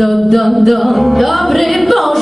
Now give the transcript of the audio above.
Дон-дон-дон, добрий Боже.